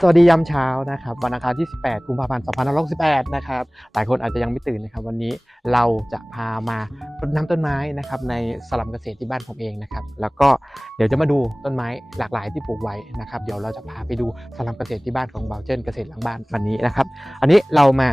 สวัสดียามเช้านะครับวันอังคารที่ 18กุมภาพันธ์2568นะครับหลายคนอาจจะยังไม่ตื่นนะครับ วันนี้เราจะพามารดน้ำต้นไม้นะครับในสลัมเกษตรที่บ้านผมเองนะครับ แล้วก็เดี๋ยวจะมาดูต้นไม้หลากหลายที่ปลูกไว้นะครับ เดี๋ยวเราจะพาไปดูสลัมเกษตรที่บ้านของเบลเจนเกษตรหลังบ้านวันนี้นะครับ อันนี้เรามา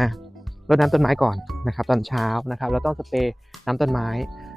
รดน้ำต้นไม้ก่อนนะครับตอนเช้านะครับ เราต้องสเปรย์น้ำต้นไม้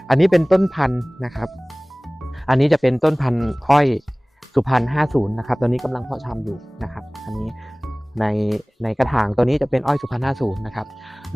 อันนี้เป็นต้นพันธุ์นะครับ อันนี้จะเป็นต้นพันธุ์อ้อย สุพรรณ50 นะครับ ตอนนี้กำลังเพาะชำอยู่นะครับ อันนี้ในในกระถางตัวนี้จะเป็นอ้อยสุพรรณ50 นะครับ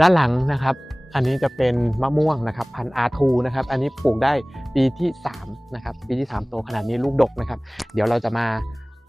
ด้านหลังนะครับ อันนี้จะเป็นมะม่วงนะครับ พันอาทูนะครับ อันนี้ปลูกได้ปีที่3นะครับ ปีที่ 3 โตขนาดนี้ลูกดกนะครับ เดี๋ยวเราจะมา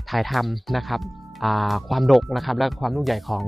ถ่ายทำนะครับความดกนะครับและความลูกใหญ่ของ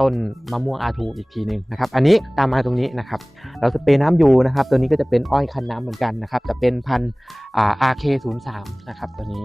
ต้นมะม่วงอาทูอีกทีหนึ่งนะครับ อันนี้ตามมาตรงนี้นะครับ เราสเปรย์น้ำอยู่นะครับ ตัวนี้ก็จะเป็นอ้อยคันน้ำเหมือนกันนะครับจะเป็นพันธุ์อ่า RK03 นะครับตัวนี้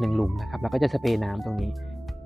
หนึ่งหลุมนะครับแล้วก็จะสเปรย์น้ำตรงนี้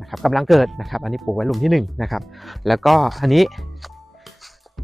นะครับกำลังเกิดนะครับ อันนี้ปลูกไว้หลุมที่หนึ่งนะครับแล้วก็อันนี้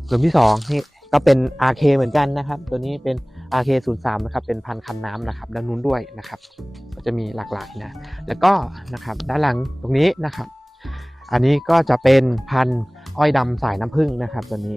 หลุมที่สองนี่ก็เป็น RK เหมือนกันนะครับ ตัวนี้เป็น RK03 นะครับเป็นพันธุ์คันน้ำนะครับด้านนู้นด้วยนะครับ ก็จะมีหลากหลายนะแล้วก็นะครับด้านหลังตรงนี้นะครับ อันนี้ก็จะเป็นพันธุ์อ้อยดำสายน้ำผึ้งนะครับ ตัวนี้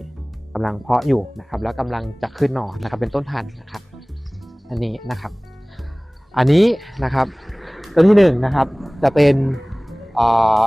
กำลังเพาะอยู่นะครับ แล้วกำลังจะขึ้นหน่อนะครับ เป็นต้นพันธุ์นะครับ อันนี้นะครับ อันนี้นะครับ ต้นที่หนึ่งนะครับ จะเป็นเอ่อ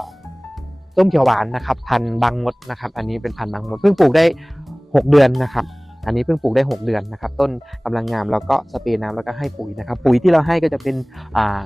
ส้มเขียวหวานนะครับ พันธุ์บางมดนะครับ อันนี้เป็นพันธุ์บางมดเพิ่งปลูกได้ 6 เดือนนะครับ อันนี้เพิ่งปลูกได้ 6 เดือนนะครับ ต้นกำลังงามแล้วก็สเปรย์น้ำแล้วก็ให้ปุ๋ยนะครับ ปุ๋ยที่เราให้ก็จะเป็นอ่า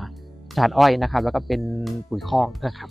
ชาดอ้อยนะครับ แล้วก็เป็นปุ๋ยคอกนะครับ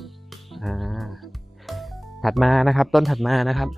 ถัดมานะครับ ต้นถัดมานะครับ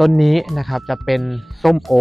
ต้นนี้นะครับจะเป็นส้มโอ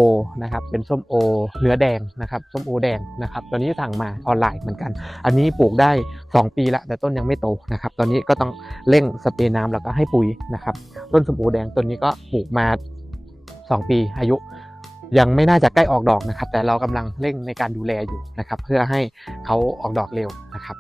นะครับเป็นส้มโอเนื้อแดงนะครับส้มโอแดงนะครับตัวนี้สั่งมาออนไลน์เหมือนกัน อันนี้ปลูกได้ 2 ปีล้วแต่ต้นยังไม่โตนะครับตอนนี้ก็ต้องเร่งสเปรย์น้ำแล้วก็ให้ปุ๋ยนะครับต้นส้มโอแดงต้นนี้ก็ปลูกมา 2 ปีอายุยังไม่น่าจะใกล้ออกดอกนะครับ แต่เรากำลังเร่งในการดูแลอยู่นะครับ เพื่อให้เขาออกดอกเร็วนะครับ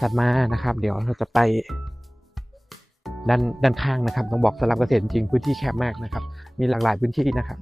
ถัดมานะครับ เดี๋ยวเราจะไป ด้านด้านข้างนะครับต้องบอกสลับเกษตรจริงพื้นที่แคบมากนะครับ มีหลากหลายพื้นที่นะครับ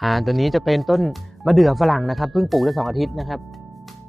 อ่าตัวนี้จะเป็นต้นมะเดื่อฝรั่งนะครับเพิ่งปลูกได้สองอาทิตย์นะครับ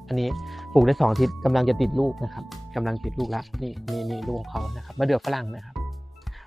อันนี้ปลูกได้สองอาทิตย์กำลังจะติดลูกนะครับกำลังติดลูกแล้วนี่นี่นี่ลูกของเขานะครับมะเดื่อฝรั่งนะครับ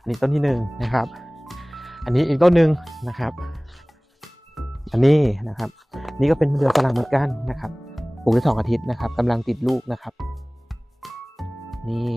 อันนี้ต้นที่หนึ่งนะครับ อันนี้อีกต้นหนึ่งนะครับอันนี้นะครับ นี่ก็เป็นมะเดื่อฝรั่งเหมือนกันนะครับปลูกได้สองอาทิตย์นะครับกำลังติดลูกนะครับ นี่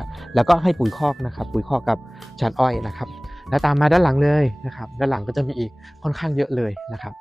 ครับแล้วก็ให้ปุ๋ยคอกนะครับปุ๋ยคอกกับชานอ้อยนะครับ แล้วตามมาด้านหลังเลยนะครับ ด้านหลังก็จะมีอีกค่อนข้างเยอะเลยนะครับ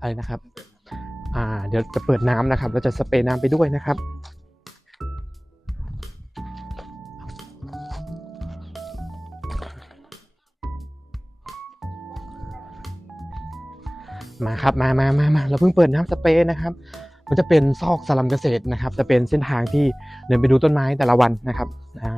อะไรนะครับอ่าเดี๋ยวจะเปิดน้ำนะครับเราจะสเปรย์น้ำไปด้วยนะครับมาครับมามามามาเราเพิ่งเปิดน้ำสเปรย์นะครับ มันจะเป็นซอกสลัมเกษตรนะครับ จะเป็นเส้นทางที่เดินไปดูต้นไม้แต่ละวันนะครับอ่า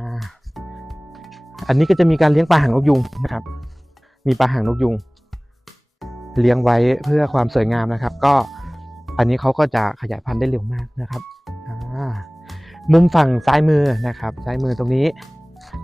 อันนี้ก็จะมีการเลี้ยงปลาหางนกยุงนะครับ มีปลาหางนกยุง เลี้ยงไว้เพื่อความสวยงามนะครับ ก็อันนี้เขาก็จะขยายพันธุ์ได้เร็วมากนะครับมุมฝั่งซ้ายมือนะครับซ้ายมือตรงนี้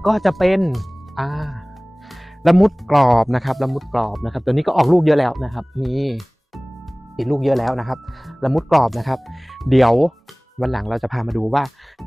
ก็จะเป็นอ่าละมุดกรอบนะครับละมุดกรอบนะครับ ตัวนี้ก็ออกลูกเยอะแล้วนะครับ นี่ ติดลูกเยอะแล้วนะครับ ละมุดกรอบนะครับ เดี๋ยววันหลังเราจะพามาดูว่า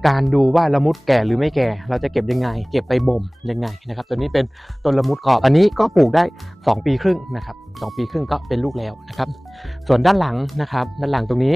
การดูว่าละมุดแก่หรือไม่แก่ เราจะเก็บยังไง เก็บไปบ่มยังไงนะครับ ตัวนี้เป็นต้นละมุดกรอบ อันนี้ก็ปลูกได้ 2 ปีครึ่งนะครับสปีครึ่งก็เป็นลูกแล้วนะครับ ส่วนด้านหลังนะครับ ด้านหลังตรงนี้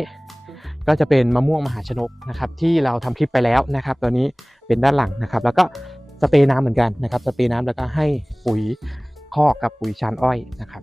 ก็จะเป็นมะม่วงมหาชนกนะครับ ที่เราทำคลิปไปแล้วนะครับ ตัวนี้เป็นด้านหลังนะครับ แล้วก็สเปรย์น้ำเหมือนกันนะครับ สเปรย์น้ำแล้วก็ให้ปุ๋ยคอกกับปุ๋ยชานอ้อยนะครับ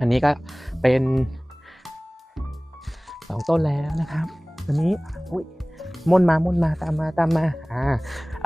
อันนี้ก็เป็นสองต้นแล้วนะครับอันนี้อุ้ยม่นมาม่นมาตามมาตามมาอ่า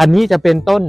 อันนี้จะเป็นต้น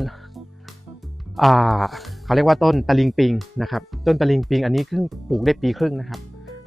อ่าเขาเรียกว่าต้นตะลิงปิงนะครับ ต้นตะลิงปิง อันนี้เพิ่งปลูกได้ปีครึ่งนะครับ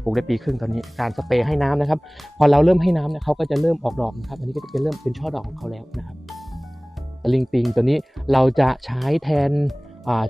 ปลูกได้ปีครึ่งตอนนี้การสเปรย์ให้น้ำนะครับ พอเราเริ่มให้น้ำเนี่ยเขาก็จะเริ่มออกดอกนะครับ อันนี้ก็จะเป็นเริ่มเป็นช่อดอกของเขาแล้วนะครับตะลิงปิงตัวนี้เราจะใช้แทน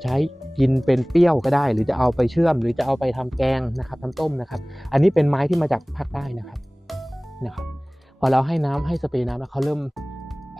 ใช้กินเป็นเปรี้ยวก็ได้ หรือจะเอาไปเชื่อม หรือจะเอาไปทำแกงนะครับทำต้มนะครับ อันนี้เป็นไม้ที่มาจากภาคใต้นะครับนะครับพอเราให้น้ำให้สเปรย์น้ำแล้วเขาเริ่ม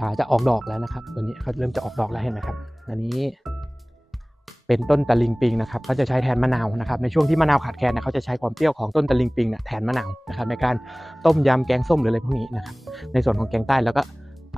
าจะออกดอกแล้วนะครับ ตัวนี้เขาเริ่มจะออกดอกแล้วเห็นไหมครับ อันนี้เป็นต้นตะลิงปิงนะครับเขาจะใช้แทนมะนาวนะครับ ในช่วงที่มะนาวขาดแคลนนะเขาจะใช้ความเปรี้ยวของต้นตะลิงปิงแทนมะนาวนะครับ ในการต้มยำแกงส้มหรืออะไรพวกนี้นะครับ ในส่วนของแกงใต้แล้วก็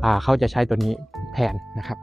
อ่าเขาจะใช้ตัวนี้แทนนะครับ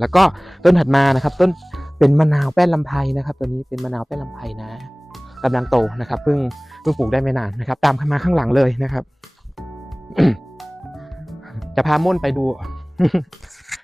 แล้วก็ต้นถัดมานะครับ ต้น เป็นมะนาวแป้นลำไพนะครับ ตัวนี้เป็นมะนาวแป้นลำไพนะกำลังโตนะครับเพิ่งเพิ่งปลูกได้ไม่นานนะครับ ตามมาข้างหลังเลยนะครับ จะพาม่นไปดู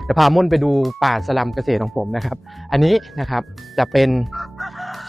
จะพาม่นไปดูป่าสลัมเกษตรของผมนะครับ อันนี้นะครับจะเป็น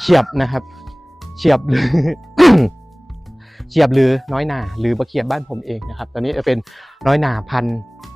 เฉียบนะครับ เฉียบหรือเฉียบหรือน้อยหนาหรือบะเขียบบ้านผมเองนะครับ ตอนนี้จะเป็นน้อยหนาพัน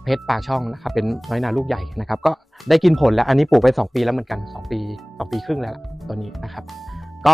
เพชรปาช่องนะครับ เป็นน้อยหนาลูกใหญ่นะครับ ก็ ได้กินผลแล้วอันนี้ปลูกไป 2 ปีแล้วเหมือนกัน 2 ปี2ปีครึ่งแล้วตัวนี้นะครับ ก็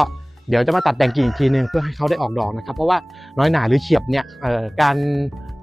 เดี๋ยวจะมาตัดแต่งกิ่งอีกทีนึงเพื่อให้เขาได้ออกดอกนะครับ เพราะว่าน้อยหนาหรือเฉียบเนี่ยการ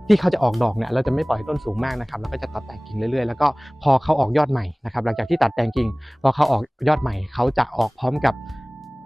ที่เขาจะออกดอกเนี่ยเราจะไม่ปล่อยต้นสูงมากนะครับเราก็จะตัดแต่งกิ่งเรื่อยๆ แล้วก็พอเขาออกยอดใหม่นะครับหลังจากที่ตัดแต่งกิ่งพอเขาออกยอดใหม่เขาจะออกพร้อมกับ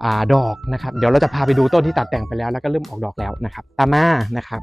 อดอกนะครับ เดี๋ยวเราจะพาไปดูต้นที่ตัดแต่งไปแล้วแล้วก็เริ่มออกดอกแล้วนะครับ ตามมานะครับ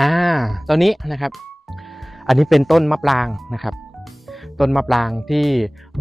อ่าตัวนี้นะครับ อันนี้เป็นต้นมะปรางนะครับ ต้นมะปรางที่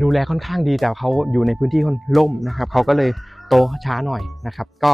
ดูแลค่อนข้างดีแต่เขาอยู่ในพื้นที่ค่อนร่มนะครับเขาก็เลยโตช้าหน่อยนะครับ ก็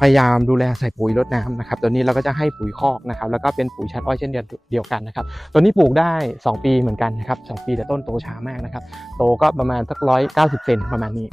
พยายามดูแลใส่ปุ๋ยรดน้ำนะครับ ตัวนี้เราก็จะให้ปุ๋ยคอกนะครับ แล้วก็เป็นปุ๋ยชั้นอ้อยเช่นเดียวกันนะครับ ตัวนี้ปลูกได้ 2 ปีเหมือนกันนะครับสปีแต่ต้นโตช้ามากนะครับ โตก็ประมาณสักร้อยเก้าสิบเซนประมาณนี้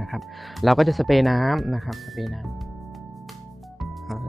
นะครับ เราก็จะสเปรย์น้ำนะครับ สเปรย์น้ำ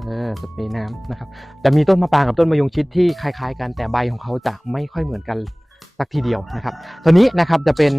เออสเปรย์น้ำนะครับจะมีต้นมะปรางกับต้นมะยงชิดที่คล้าย ๆ กันแต่ใบของเขาจะไม่ค่อยเหมือนกันสักทีเดียวนะครับตัวนี้นะครับจะเป็น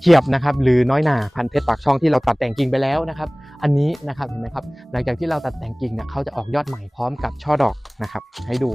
เขียบนะครับหรือน้อยหนาพันธุ์เพชรปากช่องที่เราตัดแต่งกิ่งไปแล้วนะครับ อันนี้นะครับเห็นไหมครับ หลังจากที่เราตัดแต่งกิ่งเนี่ยเขาจะออกยอดใหม่พร้อมกับช่อดอกนะครับ ให้ดู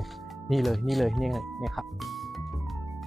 นี่เลยนี่เลยนี่เลยนี่ครับ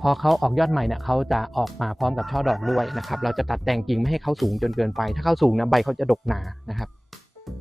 พอเขาออกยอดใหม่เนี่ยเขาจะออกมาพร้อมกับช่อดอกด้วยนะครับ เราจะตัดแต่งกิ่งไม่ให้เขาสูงจนเกินไป ถ้าเขาสูงนะใบเขาจะดกหนานะครับ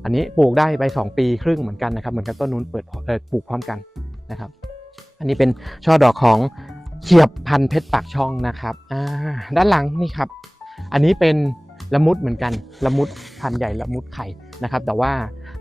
อันนี้ปลูกได้ไป 2 ปีครึ่งเหมือนกันนะครับ เหมือนกับต้นนู้นเปิดปลูกพร้อมกันนะครับ อันนี้เป็นช่อดอกของเขียบพันเพชรปากช่องนะครับด้านหลังนี่ครับ อันนี้เป็นละมุดเหมือนกันละมุดพันใหญ่ละมุดไข่นะครับ แต่ว่า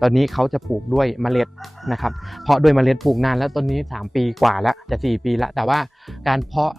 ตอนนี้เขาจะปลูกด้วยเมล็ดนะครับ เพาะด้วยเมล็ดปลูกนานแล้วต้นนี้ 3 ปีกว่าแล้วจะ 4 ปีล้วแต่ว่าการเพาะ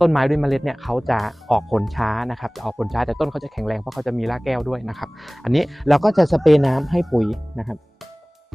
ต้นไม้ด้วยเมล็ดเนี่ยเขาจะออกผลช้านะครับจะออกผลช้าแต่ต้นเขาจะแข็งแรงเพราะเขาจะมีรากแก้วด้วยนะครับ อันนี้เราก็จะสเปรย์น้ำให้ปุ๋ยนะครับ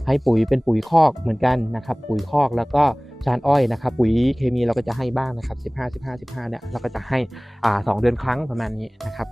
ให้ปุ๋ยเป็นปุ๋ยคอกเหมือนกันนะครับ ปุ๋ยคอกแล้วก็ชานอ้อยนะครับ ปุ๋ยเคมีเราก็จะให้บ้างนะครับ 15 15 15เนี่ยเราก็จะให้อ่าสองเดือนครั้งประมาณนี้นะครับ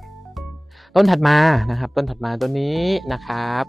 ต้นถัดมานะครับ ต้นถัดมาต้นนี้นะครับ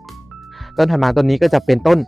ต้นถัดมาต้นนี้ก็จะเป็นต้น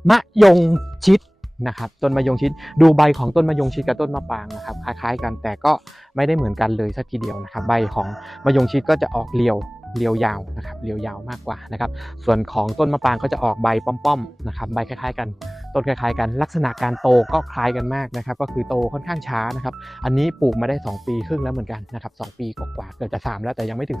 มะยงชิด นะครับต้นมะยงชิดดูใบของต้นมะยงชิดกับต้นมะปรางนะครับคล้ายๆกันแต่ก็ไม่ได้เหมือนกันเลยสักทีเดียวนะครับ ใบของมะยงชิดก็จะออกเรียวเรียวยาวนะครับเรียวยาวมากกว่านะครับ ส่วนของต้นมะปรางก็จะออกใบป้อมๆนะครับใบคล้ายๆกัน ต้นคล้ายๆกัน ลักษณะการโตก็คล้ายกันมากนะครับ ก็คือโตค่อนข้างช้านะครับ อันนี้ปลูกมาได้ 2 ปีครึ่งแล้วเหมือนกันนะครับสปีกว่าๆเกือบจะ3แล้วแต่ยังไม่ถึง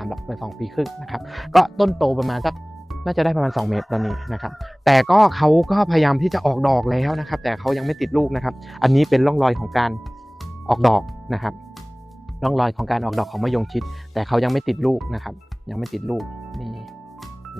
3หรอกเป็น2ปีครึ่งนะครับ ก็ต้นโตประมาณสัก น่าจะได้ประมาณ 2 เมตรตอนนี้นะครับ แต่ก็เขาก็พยายามที่จะออกดอกแล้วนะครับ แต่เขายังไม่ติดลูกนะครับ อันนี้เป็นร่องรอยของการออกดอกนะครับ ร่องรอยของการออกดอกของมะยงชิด แต่เขายังไม่ติดลูกนะครับ ยังไม่ติดลูกนี่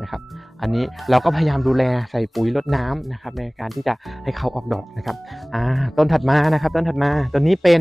นะครับ อันนี้เราก็พยายามดูแลใส่ปุ๋ยรดน้ำนะครับ ในการที่จะให้เขาออกดอกนะครับ อ่า ต้นถัดมานะครับ ต้นถัดมา ต้นนี้เป็น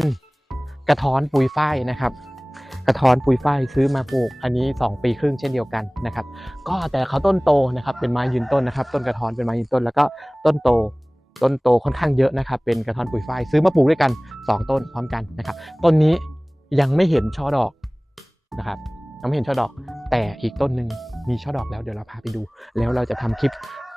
กระท้อนปุ๋ยฝ้ายนะครับ กระท้อนปุ๋ยฝ้ายซื้อมาปลูกอันนี้ 2 ปีครึ่งเช่นเดียวกันนะครับ ก็แต่เขาต้นโตนะครับเป็นไม้ยืนต้นนะครับ ต้นกระท้อนเป็นไม้ยืนต้นแล้วก็ต้นโตต้นโตค่อนข้างเยอะนะครับ เป็นกระท้อนปุ๋ยฝ้ายซื้อมาปลูกด้วยกัน 2 ต้นพร้อมกันนะครับ ต้นนี้ยังไม่เห็นช่อดอกนะครับยังไม่เห็นช่อดอก แต่อีกต้นหนึ่งมีช่อดอกแล้วเดี๋ยวเราพาไปดู แล้วเราจะทำคลิป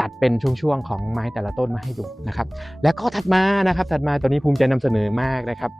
ตัดเป็นช่วงๆของไม้แต่ละต้นมาให้ดูนะครับ แล้วก็ถัดมานะครับ ถัดมาตัวนี้ภูมิใจนำเสนอมากนะครับ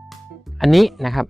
อันนี้นะครับ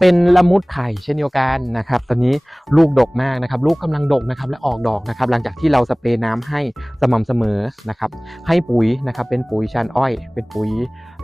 เป็นละมุดไข่เช่นเดียวกันนะครับ ตอนนี้ลูกดกมากนะครับ ลูกกำลังดกนะครับและออกดอกนะครับ หลังจากที่เราสเปรย์น้ำให้สม่ำเสมอนะครับ ให้ปุ๋ยนะครับเป็นปุ๋ยชานอ้อย เป็นปุ๋ย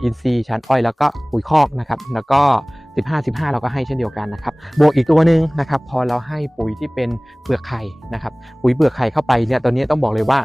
อินทรีย์ชานอ้อย แล้วก็ปุ๋ยคอกนะครับ แล้วก็ 15 15 เราก็ให้เช่นเดียวกันนะครับ บวกอีกตัวหนึ่งนะครับ พอเราให้ปุ๋ยที่เป็นเปลือกไข่นะครับ ปุ๋ยเปลือกไข่เข้าไปเนี่ยตอนนี้ต้องบอกเลยว่า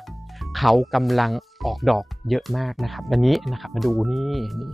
เขากำลังออกดอกเยอะมากนะครับอันนี้นะครับมาดูนี่นี่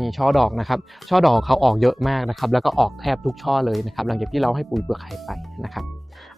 นี่ช่อดอกนะครับ ช่อดอกเขาออกเยอะมากนะครับ แล้วก็ออกแทบทุกช่อเลยนะครับ หลังจากที่เราให้ปุ๋ยเปลือกไข่ไปนะครับ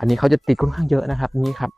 อันนี้เขาจะติดค่อนข้างเยอะนะครับ นี่ครับ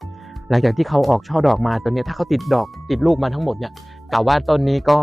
หลังจากที่เขาออกช่อดอกมาตัวนี้ถ้าเขาติดดอกติดลูกมาทั้งหมดเนี่ยกล่าวว่าต้นนี้ก็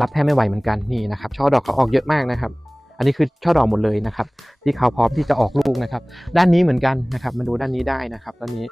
รับแทบไม่ไหวเหมือนกันนี่นะครับ ช่อดอกเขาออกเยอะมากนะครับ อันนี้คือช่อดอกหมดเลยนะครับ ที่เขาพร้อมที่จะออกลูกนะครับ ด้านนี้เหมือนกันนะครับ มาดูด้านนี้ได้นะครับตอนนี้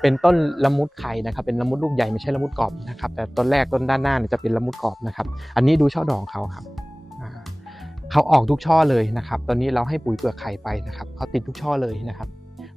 เป็นต้นละมุดไข่นะครับ เป็นละมุดลูกใหญ่ไม่ใช่ละมุดกรอบนะครับ แต่ต้นแรกต้นด้านหน้าเนี่ยจะเป็นละมุดกรอบนะครับ อันนี้ดูช่อดอกเขาครับเขาออกทุกช่อเลยนะครับ ตอนนี้เราให้ปุ๋ยเปลือกไข่ไปนะครับเขาติดทุกช่อเลยนะครับ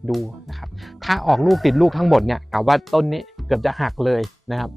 ดูนะครับ ถ้าออกลูกติดลูกทั้งหมดเนี่ยกล่าวว่าต้นนี้เกือบจะหักเลยนะครับ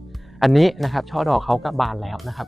อันนี้นะครับช่อดอกเขาก็บานแล้วนะครับ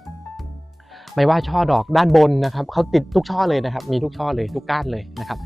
ไม่ว่าช่อดอกด้านบนนะครับเขาติดทุกช่อเลยนะครับ มีทุกช่อเลยทุกก้านเลยนะครับ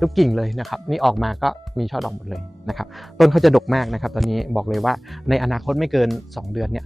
ทุกกิ่งเลยนะครับ นี่ออกมาก็มีช่อดอกหมดเลยนะครับ ต้นเขาจะดกมากนะครับ ตอนนี้บอกเลยว่าในอนาคตไม่เกิน 2 เดือนเนี่ย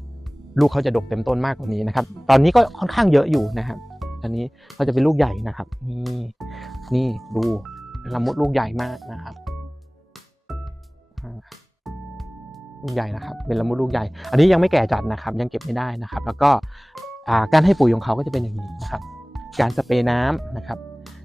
ลูกเขาจะดกเต็มต้นมากกว่านี้นะครับ ตอนนี้ก็ค่อนข้างเยอะอยู่นะครับ อันนี้เขาจะเป็นลูกใหญ่นะครับ นี่นี่ดูละมุดลูกใหญ่มากนะครับอ่าลูกใหญ่นะครับเป็นละมุดลูกใหญ่ อันนี้ยังไม่แก่จัดนะครับ ยังเก็บไม่ได้นะครับ แล้วก็ การให้ปุ๋ยของเขาก็จะเป็นอย่างนี้นะครับ การสเปรย์น้ำนะครับ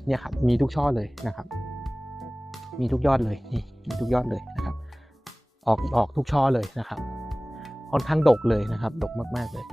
เนี่ยครับมีทุกช่อเลยนะครับ มีทุกยอดเลยนี่มีทุกยอดเลยนะครับ ออกออกทุกช่อเลยนะครับค่อนข้างดกเลยนะครับ ดกมากๆเลย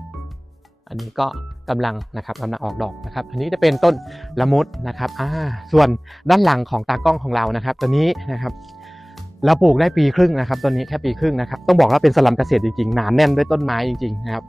อันนี้ก็กำลังนะครับกำลังออกดอกนะครับ อันนี้จะเป็นต้นละมุดนะครับอ่าส่วนด้านหลังของตากล้องของเรานะครับตัวนี้นะครับเราปลูกได้ปีครึ่งนะครับตัวนี้แค่ปีครึ่งนะครับ ต้องบอกว่าเป็นสลัมเกษตรจริงๆหนาแน่นด้วยต้นไม้จริงๆนะครับ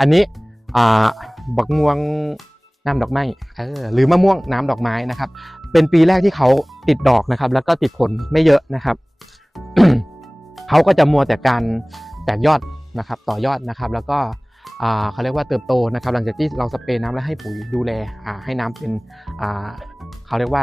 อันนี้ อ่าบักม่วงน้ำดอกไม้เออหรือมะม่วงน้ำดอกไม้นะครับ เป็นปีแรกที่เขาติดดอกนะครับ แล้วก็ติดผลไม่เยอะนะครับเขาก็จะมัวแต่การแตกยอดนะครับ ต่อยอดนะครับ แล้วก็เขาเรียกว่าเติบโตนะครับ หลังจากที่เราสเปรย์น้ำและให้ปุ๋ยดูแลให้น้ำเป็นเขาเรียกว่า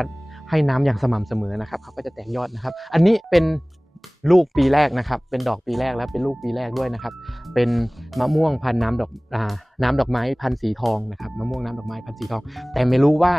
ให้น้ำอย่างสม่ำเสมอนะครับเขาก็จะแตกยอดนะครับ อันนี้เป็น ลูกปีแรกนะครับ เป็นดอกปีแรกแล้วเป็นลูกปีแรกด้วยนะครับ เป็นมะม่วงพันน้ำดอกอ่าน้ำดอกไม้พันสีทองนะครับมะม่วงน้ำดอกไม้พันสีทอง แต่ไม่รู้ว่า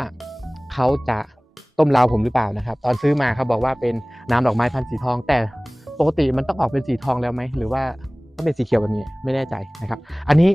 เขาจะต้มลาวผมหรือเปล่านะครับ ตอนซื้อมาเขาบอกว่าเป็นน้ำดอกไม้พันสีทอง แต่ปกติมันต้องออกเป็นสีทองแล้วไหมหรือว่าต้องเป็นสีเขียวแบบนี้ไม่แน่ใจนะครับ อันนี้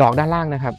ดอกด้านล่างนะครับ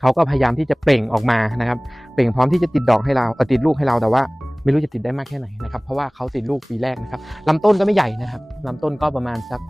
เขาก็พยายามที่จะเปล่งออกมานะครับ เปล่งพร้อมที่จะติดดอกให้เราติดลูกให้เราแต่ว่า ไม่รู้จะติดได้มากแค่ไหนนะครับ เพราะว่าเขาติดลูกปีแรกนะครับลำต้นก็ไม่ใหญ่นะครับลำต้นก็ประมาณสัก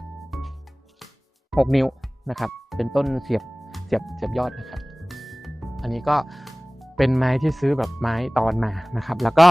6 นิ้วนะครับ เป็นต้นเสียบเสียบเสียบยอดนะครับ อันนี้ก็เป็นไม้ที่ซื้อแบบไม้ตอนมานะครับ แล้วก็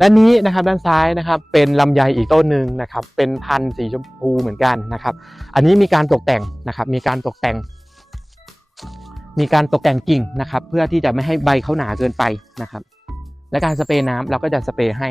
ด้านนี้นะครับด้านซ้ายนะครับเป็นลำไยอีกต้นหนึ่งนะครับ เป็นพันธุ์สีชมพูเหมือนกันนะครับ อันนี้มีการตกแต่งนะครับ มีการตกแต่ง มีการตกแต่งกิ่งนะครับ เพื่อที่จะไม่ให้ใบเขาหนาเกินไปนะครับ และการสเปรย์น้ำเราก็จะสเปรย์ให้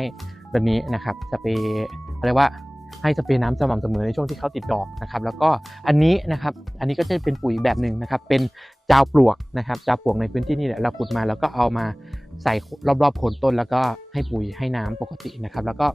แบบนี้นะครับสเปรย์เรียกว่าให้สเปรย์น้ำสม่ำเสมอในช่วงที่เขาติดดอกนะครับแล้วก็อันนี้นะครับอันนี้ก็จะเป็นปุ๋ยแบบหนึ่งนะครับเป็นจาวปลวกนะครับจาวปลวกในพื้นที่นี่แหละเราขุดมาแล้วก็เอามาใส่รอบๆโคนต้น แล้วก็ให้ปุ๋ยให้น้ำปกตินะครับ แล้วก็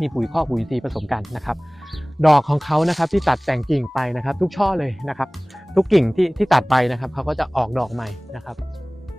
มีปุ๋ยคอปุ๋ยอินทรีผสมกันนะครับ ดอกของเขานะครับที่ตัดแต่งกิ่งไปนะครับ ทุกช่อเลยนะครับ ทุกกิ่งที่ที่ตัดไปนะครับเขาก็จะออกดอกใหม่นะครับ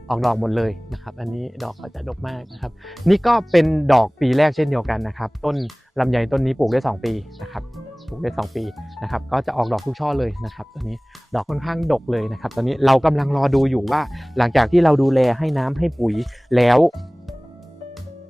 ออกดอกหมดเลยนะครับ อันนี้ดอกเขาจะดกมากนะครับ นี่ก็เป็นดอกปีแรกเช่นเดียวกันนะครับ ต้นลำไยต้นนี้ปลูกได้ 2 ปีนะครับปลูกได้ 2 ปีนะครับ ก็จะออกดอกทุกช่อเลยนะครับตอนนี้ดอกค่อนข้างดกเลยนะครับ ตอนนี้เรากำลังรอดูอยู่ว่า หลังจากที่เราดูแลให้น้ำให้ปุ๋ยแล้ว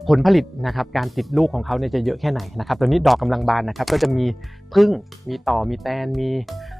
ผลผลิตนะครับการติดลูกของเขาเนี่ยจะเยอะแค่ไหนนะครับตอนนี้ดอกกำลังบานนะครับก็จะมีพึ่งมีต่อมีแตนมี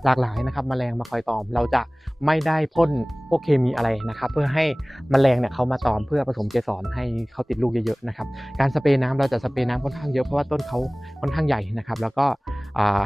หลากหลายนะครับแมลงมาคอยตอม เราจะไม่ได้พ่นพวกเคมีอะไรนะครับ เพื่อให้แมลงเนี่ยเขามาตอมเพื่อผสมเกสรให้เขาติดลูกเยอะๆนะครับการสเปรย์น้ำเราจะสเปรย์น้ำค่อนข้างเยอะเพราะว่าต้นเขาค่อนข้างใหญ่นะครับ แล้วก็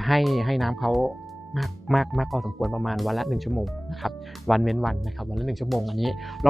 ให้ให้น้ำเขามากมากมากพอสมควรประมาณวันละ 1 ชั่วโมงนะครับวันเว้นวันนะครับวันละหนึ่งชั่วโมงอันนี้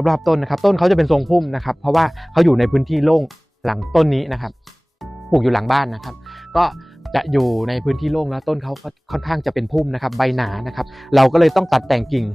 รอบๆต้นนะครับ ต้นเขาจะเป็นทรงพุ่มนะครับ เพราะว่าเขาอยู่ในพื้นที่โล่ง หลังต้นนี้นะครับปลูกอยู่หลังบ้านนะครับ ก็จะอยู่ในพื้นที่โล่งแล้วต้นเขาก็ค่อนข้างจะเป็นพุ่มนะครับ ใบหนานะครับ เราก็เลยต้องตัดแต่งกิ่ง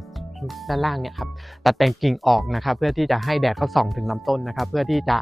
ด้านล่างเนี่ยครับตัดแต่งกิ่งออกนะครับ เพื่อที่จะให้แดดเขาส่องถึงลำต้นนะครับ เพื่อที่จะ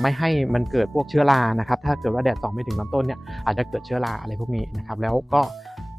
ไม่ให้มันเกิดพวกเชื้อรานะครับ ถ้าเกิดว่าแดดส่องไม่ถึงลำต้นเนี่ยอาจจะเกิดเชื้อราอะไรพวกนี้นะครับ แล้วก็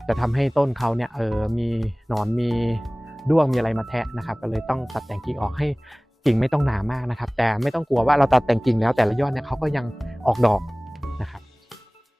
จะทำให้ต้นเขาเนี่ยเออมีหนอนมีด้วงมีอะไรมาแทะนะครับ ก็เลยต้องตัดแต่งกิ่งออกให้ กิ่งไม่ต้องหนามากนะครับ แต่ไม่ต้องกลัวว่าเราตัดแต่งกิ่งแล้วแต่ละยอดเนี่ยเขาก็ยังออกดอกนะครับ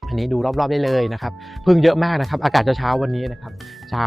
อันนี้ดูรอบๆได้เลยนะครับพึ่งเยอะมากนะครับ อากาศจะเช้าวันนี้นะครับ เช้า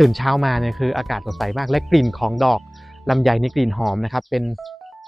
ตื่นเช้ามาเนี่ยคือ อากาศสดใสมากและกลิ่นของดอกลำไยนี่กลิ่นหอมนะครับ เป็น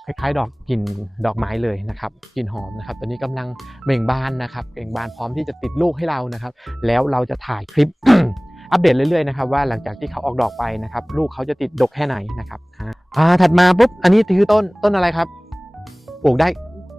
คล้ายๆ ดอกกลิ่นดอกไม้เลยนะครับกลิ่นหอมนะครับ ตอนนี้กำลังเบ่งบานนะครับเบ่งบานพร้อมที่จะติดลูกให้เรานะครับ แล้วเราจะถ่ายคลิปอัปเดตเรื่อยๆนะครับว่าหลังจากที่เขาออกดอกไปนะครับ ลูกเขาจะติดดกแค่ไหนนะครับอ่า อ่าถัดมาปุ๊บอันนี้คือต้นต้นอะไรครับ ปลูกได้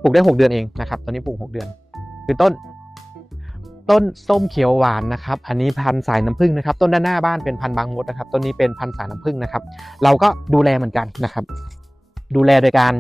ปลูกได้6เดือนเองนะครับ ตอนนี้ปลูก6เดือน คือต้น ต้นส้มเขียวหวานนะครับ อันนี้พันธุ์สายน้ำผึ้งนะครับ ต้นด้านหน้าบ้านเป็นพันธุ์บางมดนะครับ ต้นนี้เป็นพันธุ์สายน้ำผึ้งนะครับ เราก็ดูแลเหมือนกันนะครับ ดูแลโดยการ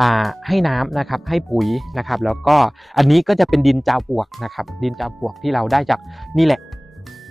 อ่าให้น้ำนะครับให้ปุ๋ยนะครับ แล้วก็อันนี้ก็จะเป็นดินจาวปลวกนะครับ ดินจาวปลวกที่เราได้จากนี่แหละ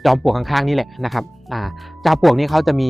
จอมปลวกข้างๆนี่แหละนะครับอ่าจาวปลวกนี่เขาจะมี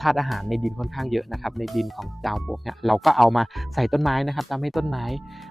ธาตุอาหารในดินค่อนข้างเยอะนะครับ ในดินของจาวปลวกเนี่ยเราก็เอามาใส่ต้นไม้นะครับทำให้ต้นไม้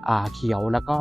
อ่าเขียวแล้วก็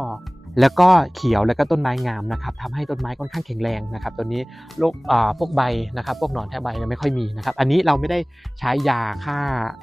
แล้วก็เขียวแล้วก็ต้นไม้งามนะครับทำให้ต้นไม้ค่อนข้างแข็งแรงนะครับตัวนี้โรคพวกใบนะครับพวกหนอนแทะใบไม่ค่อยมีนะครับ อันนี้เราไม่ได้ใช้ยาฆ่า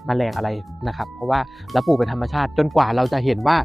แมลงอะไรนะครับ เพราะว่าเราปลูกเป็นธรรมชาติจนกว่าเราจะเห็นว่า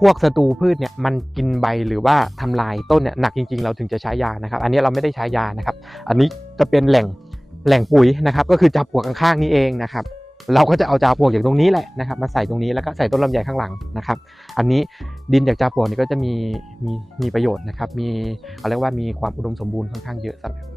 พวกศัตรูพืชเนี่ยมันกินใบหรือว่าทำลายต้นเนี่ยหนักจริงๆ เราถึงจะใช้ยานะครับ อันนี้เราไม่ได้ใช้ยานะครับ อันนี้จะเป็นแหล่งแหล่งปุ๋ยนะครับ ก็คือจาปลวกข้างๆนี่เองนะครับเราก็จะเอาจาปวกอย่างตรงนี้แหละนะครับ มาใส่ตรงนี้แล้วก็ใส่ต้นลำไยข้างหลังนะครับ อันนี้ดินจากจาปวกนี่ก็จะมีมีมีประโยชน์นะครับ มีเขาเรียกว่ามีความอุดมสมบูรณ์ค่อนข้างเยอะ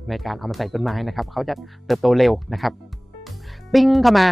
ในการเอามาใส่ต้นไม้นะครับเขาจะเติบโตเร็วนะครับ ปิ้งเข้ามา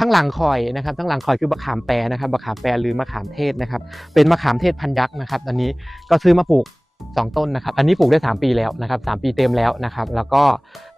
ทั้งหลังคอยนะครับทั้งหลังคอยคือมะขามแปรนะครับมะขามแปรหรือมะขามเทศนะครับ เป็นมะขามเทศพันยักษ์นะครับ อันนี้ก็ซื้อมาปลูก2ต้นนะครับ อันนี้ปลูกได้ 3 ปีแล้วนะครับ3ปีเต็มแล้วนะครับ แล้วก็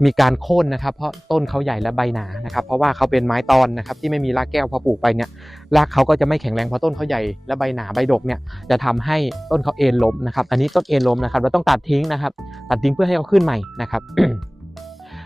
มีการโค่นนะครับ เพราะต้นเขาใหญ่และใบหนานะครับ เพราะว่าเขาเป็นไม้ตอนนะครับที่ไม่มีรากแก้วพอปลูกไปเนี่ยรากเขาก็จะไม่แข็งแรงเพราะต้นเขาใหญ่และใบหนาใบดกเนี่ยจะทำให้ต้นเขาเอ็นล้มนะครับ อันนี้ต้นเอ็นล้มนะครับ เราต้องตัดทิ้งนะครับ ตัดทิ้งเพื่อให้เขาขึ้นใหม่นะครับ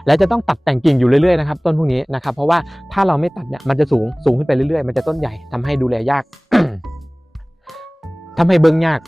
และจะต้องตัดแต่งกิ่งอยู่เรื่อยๆนะครับต้นพวกนี้นะครับเพราะว่าถ้าเราไม่ตัดเนี่ยมันจะสูงสูงขึ้นไปเรื่อยๆ มันจะต้นใหญ่ทำให้ดูแลยากทำให้เบิ้งยาก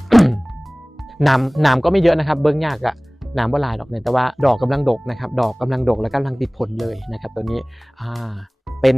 น้ำน้ำก็ไม่เยอะนะครับ เบิ้งยากอะหนามบ่หลายดอกเนี่ยแต่ว่าดอกกำลังดกนะครับ ดอกกำลังดกและกำลังติดผลเลยนะครับ ตัวนี้อ่าเป็น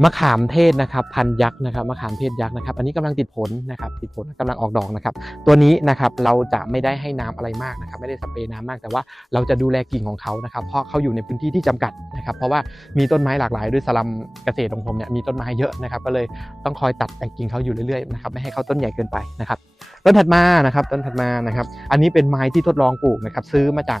มะขามเทศนะครับพันยักษ์นะครับมะขามเทศยักษ์นะครับ อันนี้กำลังติดผลนะครับติดผลกำลังออกดอกนะครับ ตัวนี้นะครับเราจะไม่ได้ให้น้ำอะไรมากนะครับ ไม่ได้สเปรย์น้ำมาก แต่ว่าเราจะดูแลกิ่งของเขานะครับ เพราะเขาอยู่ในพื้นที่ที่จำกัดนะครับ เพราะว่ามีต้นไม้หลากหลายด้วยสลัมเกษตรของผมเนี่ยมีต้นไม้เยอะนะครับ ก็เลยต้องคอยตัดแต่งกิ่งเขาอยู่เรื่อยๆนะครับไม่ให้เขาต้นใหญ่เกินไปนะครับต้นถัดมานะครับต้นถัดมานะครับ อันนี้เป็นไม้ที่ทดลองปลูกนะครับ ซื้อมาจาก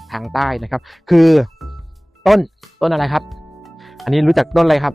ทางใต้นะครับ คือต้นต้นอะไรครับ อันนี้รู้จักต้นอะไรครับ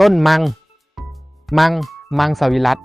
ต้นมัง มัง มังสวิรัต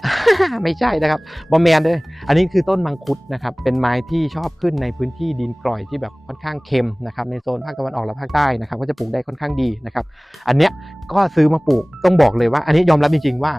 ไม่ใช่นะครับบอมแมนด้วยอันนี้คือต้นมังคุดนะครับ เป็นไม้ที่ชอบขึ้นในพื้นที่ดินกร่อยที่แบบค่อนข้างเค็มนะครับ ในโซนภาคตะวันออกและภาคใต้นะครับ ก็จะปลูกได้ค่อนข้างดีนะครับ อันเนี้ยก็ซื้อมาปลูก ต้องบอกเลยว่า อันนี้ยอมรับจริงๆว่า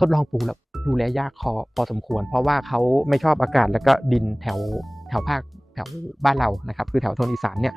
ทดลองปลูกแล้วดูแลยากคอพอสมควร เพราะว่าเขาไม่ชอบอากาศแล้วก็ดินแถวแถวภาคแถวบ้านเรานะครับ คือแถวโซนอีสานเนี่ย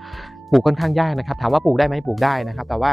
ปลูกค่อนข้างยากนะครับ ถามว่าปลูกได้ไหมปลูกได้นะครับ แต่ว่า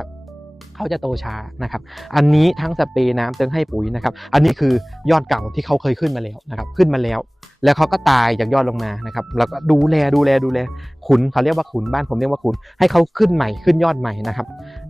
เขาจะโตช้านะครับ อันนี้ทั้งสเปรย์น้ำเติมให้ปุ๋ยนะครับ อันนี้คือยอดเก่าที่เขาเคยขึ้นมาแล้วนะครับ ขึ้นมาแล้ว แล้วเขาก็ตายจากยอดลงมานะครับ แล้วก็ดูแลดูแลดูแลขุนเขาเรียกว่าขุนบ้านผมเรียกว่าขุน ให้เขาขึ้นใหม่ขึ้นยอดใหม่นะครับ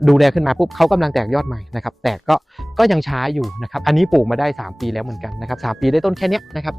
ดูแลขึ้นมาปุ๊บเขากำลังแตกยอดใหม่นะครับ แตกก็ก็ยังช้าอยู่นะครับ อันนี้ปลูกมาได้ 3 ปีแล้วเหมือนกันนะครับสปีได้ต้นแค่เนี้ยนะครับ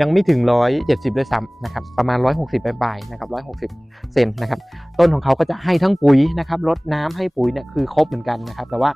ยังไม่ถึง 170ด้วยซ้ำนะครับ ประมาณ 160ปลายๆนะครับ160 เซนนะครับ ต้นของเขาก็จะให้ทั้งปุ๋ยนะครับรดน้ำให้ปุ๋ยเนี่ยคือครบเหมือนกันนะครับแต่ว่า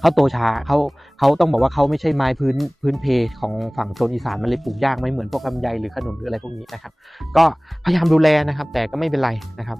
เขาโตช้าเขาเขาต้องบอกว่าเขาไม่ใช่ไม้พื้นพื้นเพของฝั่งโซนอีสานมันเลยปลูกยากไม่เหมือนพวกลำไยหรือขนุนหรืออะไรพวกนี้นะครับ ก็พยายามดูแลนะครับ แต่ก็ไม่เป็นไรนะครับ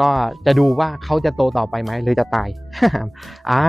ก็จะดูว่าเขาจะโตต่อไปไหมหรือจะตายอ่า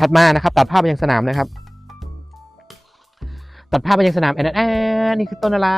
ถัดมานะครับตัดภาพไปยังสนามนะครับ ตัดภาพไปยังสนามแอนแอนนี่คือต้นอะไร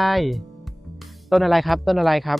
ต้นอะไรครับ ต้นอะไรครับ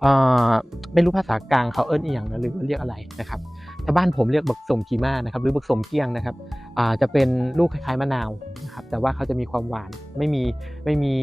เอ่อไม่รู้ภาษากลางเขาเอิ้นอีหยังนะหรือว่าเรียกอะไรนะครับ ถ้าบ้านผมเรียกบักสมกีมานะครับหรือบักสมเกี้ยงนะครับอ่าจะเป็นลูกคล้ายๆมะนาวนะครับแต่ว่าเขาจะมีความหวานไม่มีไม่มี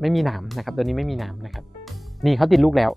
ไม่มีหนามนะครับตัวนี้ไม่มีหนามนะครับ นี่เขาติดลูกแล้ว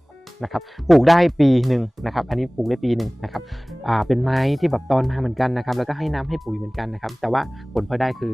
นะครับปลูกได้ปีหนึ่งนะครับ อันนี้ปลูกได้ปีหนึ่งนะครับอ่าเป็นไม้ที่แบบตอนมาเหมือนกันนะครับ แล้วก็ให้น้ำให้ปุ๋ยเหมือนกันนะครับ แต่ว่าผลพอได้คือ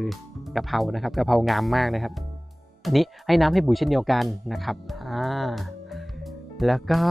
กะเพรานะครับกะเพรางามมากนะครับ อันนี้ให้น้ำให้ปุ๋ยเช่นเดียวกันนะครับอ่าแล้วก็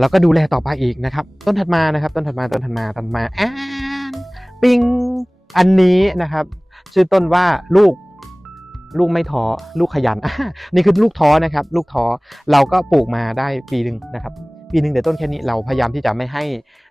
เราก็ดูแลต่อไปอีกนะครับ ต้นถัดมานะครับ ต้นถัดมาต้นถัดมาต้นมาแอนปิงอันนี้นะครับ ชื่อต้นว่าลูกลูกไม่ท้อลูกขยันนี่คือลูกท้อนะครับ ลูกท้อเราก็ปลูกมาได้ปีหนึ่งนะครับ ปีหนึ่งแต่ต้นแค่นี้เราพยายามที่จะไม่ให้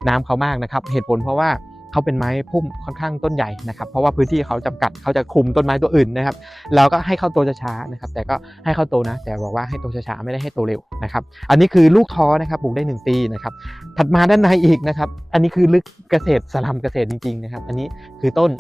น้ำเขามากนะครับ เหตุผลเพราะว่า เขาเป็นไม้พุ่มค่อนข้างต้นใหญ่นะครับเพราะว่าพื้นที่เขาจำกัดเขาจะคุมต้นไม้ตัวอื่นนะครับเราก็ให้เข้าโตช้าๆนะครับแต่ก็ให้เข้าโตนะ แต่บอกว่าให้โตช้าๆไม่ได้ให้โตเร็วนะครับอันนี้คือลูกท้อนะครับปลูกได้ 1 ปีนะครับถัดมาด้านในอีกนะครับอันนี้คือลึกเกษตรสลัมเกษตรจริงๆนะครับอันนี้คือต้น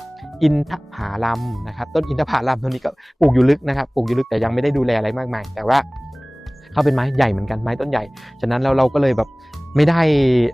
อินทผาลัมนะครับต้นอินทผาลัมต้นนี้ก็ปลูกอยู่ลึกนะครับปลูกอยู่ลึกแต่ยังไม่ได้ดูแลอะไรมากมาย แต่ว่าเขาเป็นไม้ใหญ่เหมือนกันไม้ต้นใหญ่ ฉะนั้นเราเราก็เลยแบบ ไม่ได้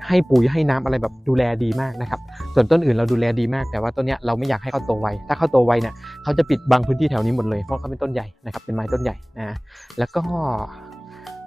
ให้ปุ๋ยให้น้ำอะไรแบบดูแลดีมากนะครับ ส่วนต้นอื่นเราดูแลดีมาก แต่ว่าต้นเนี้ยเราไม่อยากให้เขาโตไว ถ้าเขาโตไวเนี่ยเขาจะปิดบังพื้นที่แถวนี้หมดเลย เพราะเขาเป็นต้นใหญ่นะครับ เป็นไม้ต้นใหญ่นะ แล้วก็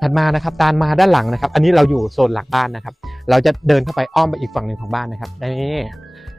ถัดมานะครับตานมาด้านหลังนะครับ อันนี้เราอยู่โซนหลังบ้านนะครับ เราจะเดินเข้าไปอ้อมไปอีกฝั่งหนึ่งของบ้านนะครับนี่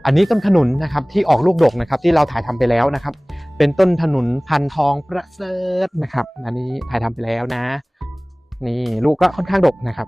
อันนี้ต้นขนุนนะครับที่ออกลูกดกนะครับที่เราถ่ายทำไปแล้วนะครับ เป็นต้นขนุนพันทองประเสริฐนะครับ อันนี้ถ่ายทำไปแล้วนะ นี่ลูกก็ค่อนข้างดกนะครับ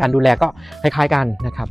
การดูแลก็คล้ายๆกันนะครับ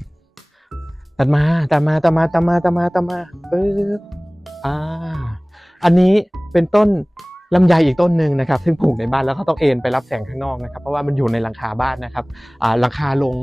ตัดมาตัดมาตัดมาตัดมาตัดมาตัดมาปึ๊บอ่าอันนี้เป็นต้นลำไยอีกต้นหนึ่งนะครับ ซึ่งปลูกในบ้านแล้วเขาต้องเอ็นไปรับแสงข้างนอกนะครับเพราะว่ามันอยู่ในหลังคาบ้านนะครับหลังคาลง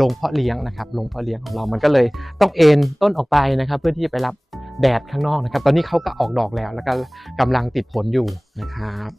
ลงเพาะเลี้ยงนะครับลงเพาะเลี้ยงของเรา มันก็เลยต้องเอ็นต้นออกไปนะครับ เพื่อที่จะไปรับแดดข้างนอกนะครับ ตอนนี้เขาก็ออกดอกแล้ว แล้วก็กำลังติดผลอยู่นะครับ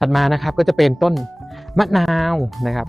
ถัดมานะครับก็จะเป็นต้นมะนาวนะครับ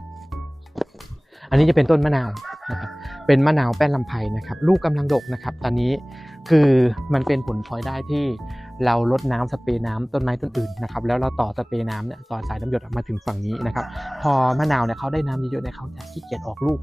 อันนี้จะเป็นต้นมะนาวนะครับเป็นมะนาวแป้นลำไพนะครับลูกกำลังดกนะครับ ตอนนี้คือมันเป็นผลพลอยได้ที่เราลดน้ำสเปรย์น้ำต้นไม้ต้นอื่นนะครับแล้วเราต่อสเปรย์น้ำเนี่ยต่อสายน้ำหยดออกมาถึงฝั่งนี้นะครับพอมะนาวเนี่ยเขาได้น้ำเยอะๆเนี่ยเขาจะขี้เกียจออกลูก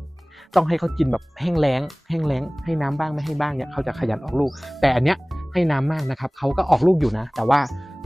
ต้องให้เขากินแบบแห้งแล้ง แห้งแล้ง ให้น้ำบ้างไม่ให้บ้างเนี่ยเขาจะขยันออกลูก แต่อันเนี้ยให้น้ำมากนะครับเขาก็ออกลูกอยู่นะ แต่ว่า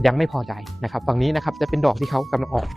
ยังไม่พอใจนะครับ ฝั่งนี้นะครับจะเป็นดอกที่เขากำลังออก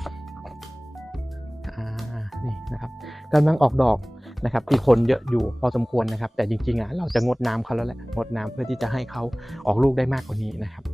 อ่านี่นะครับ กำลังออกดอกนะครับมีคนเยอะอยู่พอสมควรนะครับ แต่จริงๆอะเราจะงดน้ำเขาแล้วแหละงดน้ำเพื่อที่จะให้เขาออกลูกได้มากกว่านี้นะครับ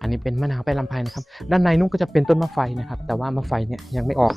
อันนี้เป็นมะนาวไปลำไพนะครับ ด้านในนู้นก็จะเป็นต้นมะไฟนะครับ แต่ว่ามะไฟเนี่ยยังไม่ออก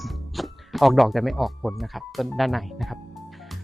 ออกดอกแต่ไม่ออกผลนะครับ ต้นด้านในนะครับ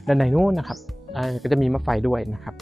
ด้านในนู้นนะครับก็จะมีมะไฟด้วยนะครับ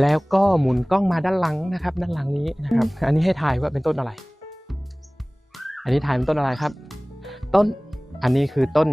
แล้วก็หมุนกล้องมาด้านหลังนะครับ ด้านหลังนี้นะครับ อันนี้ให้ทายว่าเป็นต้นอะไร อันนี้ทายเป็นต้นอะไรครับ ต้นอันนี้คือต้น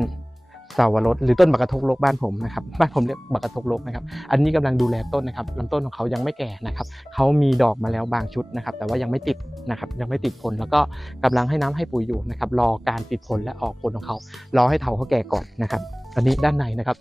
สาวรสหรือต้นบักกระทกลกบ้านผมนะครับบ้านผมเรียกบักกระทกลกนะครับอันนี้กำลังดูแลต้นนะครับลำต้นของเขายังไม่แก่นะครับเขามีดอกมาแล้วบางชุดนะครับแต่ว่ายังไม่ติดนะครับยังไม่ติดผลแล้วก็กำลังให้น้ำให้ปุ๋ยอยู่นะครับรอการติดผลและออกผลของเขารอให้เถาเขาแก่ก่อนนะครับ อันนี้ด้านในนะครับ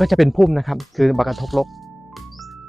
ก็จะเป็นพุ่มนะครับ คือบักกระทกลก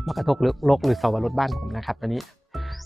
บักกระทกลกหรือสาวรสบ้านผมนะครับอันนี้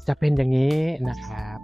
จะเป็นอย่างนี้นะครับ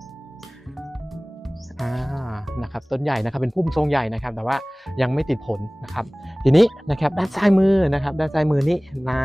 อ่า นะครับต้นใหญ่นะครับเป็นพุ่มทรงใหญ่นะครับ แต่ว่ายังไม่ติดผลนะครับ ทีนี้นะครับด้านซ้ายมือนะครับด้านซ้ายมือนี่นะ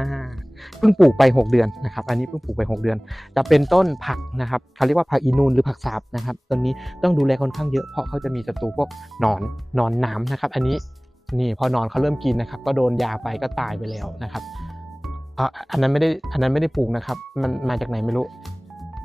เพิ่งปลูกไป 6 เดือนนะครับ อันนี้เพิ่งปลูกไป 6 เดือน จะเป็นต้นผักนะครับเขาเรียกว่าผักอีนูนหรือผักสาบนะครับต้นนี้ต้องดูแลค่อนข้างเยอะเพราะเขาจะมีศัตรูพวกหนอนหนอนน้ำนะครับ อันนี้นี่พอหนอนเขาเริ่มกินนะครับ ก็โดนยาไปก็ตายไปแล้วนะครับอันนั้นไม่ได้อันนั้นไม่ได้ปลูกนะครับ มันมาจากไหนไม่รู้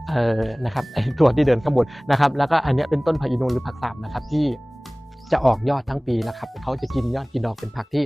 เออนะครับไอตัวที่เดินข้างบนนะครับ แล้วก็อันนี้เป็นต้นผักอินูนหรือผักสามนะครับที่จะออกยอดทั้งปีนะครับเขาจะกินยอดกินดอกเป็นผักที่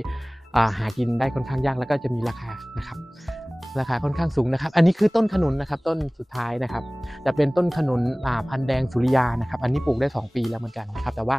หากินได้ค่อนข้างยากแล้วก็จะมีราคานะครับ ราคาค่อนข้างสูงนะครับ อันนี้คือต้นขนุนนะครับต้นสุดท้ายนะครับ จะเป็นต้นขนุนอ่าพันแดงสุริยานะครับ อันนี้ปลูกได้ 2 ปีแล้วเหมือนกันนะครับ แต่ว่า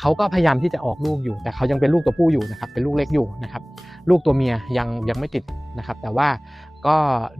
เขาก็พยายามที่จะออกลูกอยู่ แต่เขายังเป็นลูกตัวผู้อยู่นะครับ เป็นลูกเล็กอยู่นะครับ ลูกตัวเมียยังยังไม่ติดนะครับ แต่ว่าก็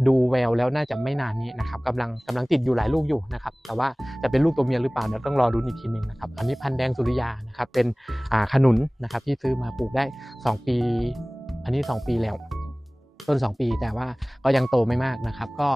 ดูแววแล้วน่าจะไม่นานนี้นะครับกำลังกำลังติดอยู่หลายลูกอยู่นะครับ แต่ว่าจะเป็นลูกตัวเมียหรือเปล่าเดี๋ยต้องรอดูอีกทีหนึงนะครับ อันนี้พันแดงสุริยานะครับ เป็นขนุนนะครับที่ซื้อมาปลูกได้ 2 ปี อันนี้ 2 ปีแล้ว ต้น 2 ปี แต่ว่าก็ยังโตไม่มากนะครับ ก็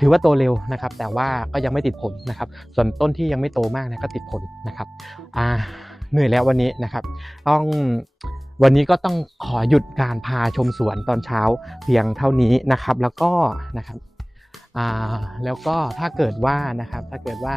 ถือว่าโตเร็วนะครับ แต่ว่าก็ยังไม่ติดผลนะครับ ส่วนต้นที่ยังไม่โตมากนะก็ติดผลนะครับอ่าเหนื่อยแล้ววันนี้นะครับ ต้องวันนี้ก็ต้องขอหยุดการพาชมสวนตอนเช้าเพียงเท่านี้นะครับ แล้วก็นะครับอ่าแล้วก็ถ้าเกิดว่านะครับถ้าเกิดว่า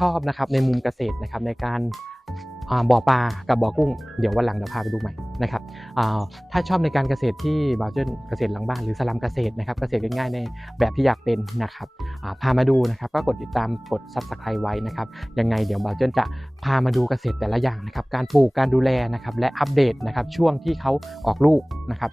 ชอบนะครับในมุมเกษตรนะครับในการ บ่อปลากับบ่อกุ้ง เดี๋ยววันหลังเดี๋ยวพาไปดูใหม่นะครับถ้าชอบในการเกษตรที่บาเจนเกษตรหลังบ้านหรือสลัมเกษตรนะครับเกษตรง่ายๆในแบบที่อยากเป็นนะครับาพามาดูนะครับก็กดติดตามกด subscribe ไว้นะครับยังไงเดี๋ยวบาเจนจะพามาดูเกษตรแต่ละอย่างนะครับการปลูกการดูแลนะครับและอัปเดตนะครับช่วงที่เขาออกลูกนะครับ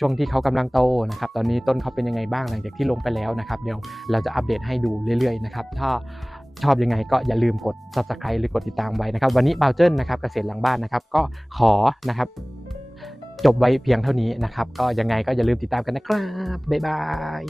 ช่วงที่เขากำลังโตนะครับตอนนี้ต้นเขาเป็นยังไงบ้างหลังจากที่ลงไปแล้วนะครับเดี๋ยวเราจะอัปเดตให้ดูเรื่อยๆนะครับถ้า ชอบยังไงก็อย่าลืมกด subscribe หรือกดติดตามไว้นะครับ วันนี้บาเจนนะครับเกษตรหลังบ้านนะครับ ก็ขอนะครับจบไว้เพียงเท่านี้นะครับ ก็ยังไงก็อย่าลืมติดตามกันนะครับ บ๊ายบาย